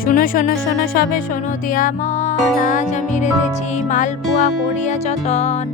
শোনো শোনো শোনো সবে শোনো দিয়া মন আজ আমি রেঁধেছি মালপোয়া করিয়া যতন।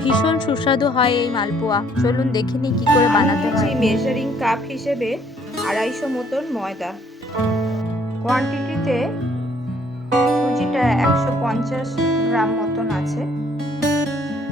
ভীষণ সুস্বাদু হয় এই মালপোয়া। চলুন দেখে নিই কি করে বানাতে হয়। মেজারিং কাপ হিসেবে আড়াইশো মতন ময়দা। কোয়ান্টিটিতে সুজিটা একশো পঞ্চাশ গ্রাম মতন আছে।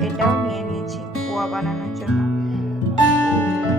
এটাও নিয়ে নিয়েছি পোয়া বানানোর জন্য।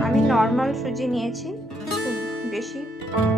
আমি নর্মাল সুজি নিয়েছি। খুব বেশি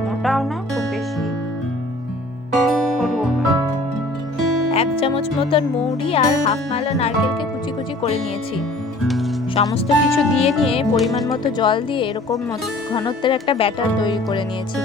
মোটাও না খুব বেশি এক চামচ মতন মৌরি আর হাফ মালা নারকেলকে কুচি কুচি করে নিয়েছি। সমস্ত কিছু দিয়ে নিয়ে পরিমাণ মতো জল দিয়ে এরকম ঘনত্বের একটা ব্যাটার তৈরি করে নিয়েছি।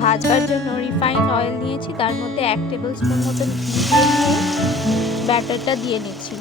ভাজবার জন্য রিফাইন্ড অয়েল নিয়েছি, তার মধ্যে এক টেবিল স্পুন মতন দিয়ে ব্যাটারটা দিয়ে নিচ্ছি।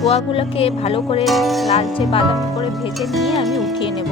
পোয়াগুলোকে ভালো করে লালচে বাদামি করে ভেজে নিয়ে আমি উঠিয়ে নেব।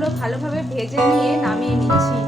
পোয়াগুলো ভালোভাবে ভেজে নিয়ে নামিয়ে নিচ্ছি।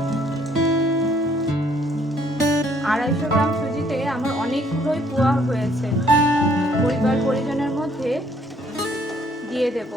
আড়াইশো গ্রাম সুজিতে আমার অনেকগুলোই পোয়া হয়েছে। পরিবার পরিজনের মধ্যে দিয়ে দেব।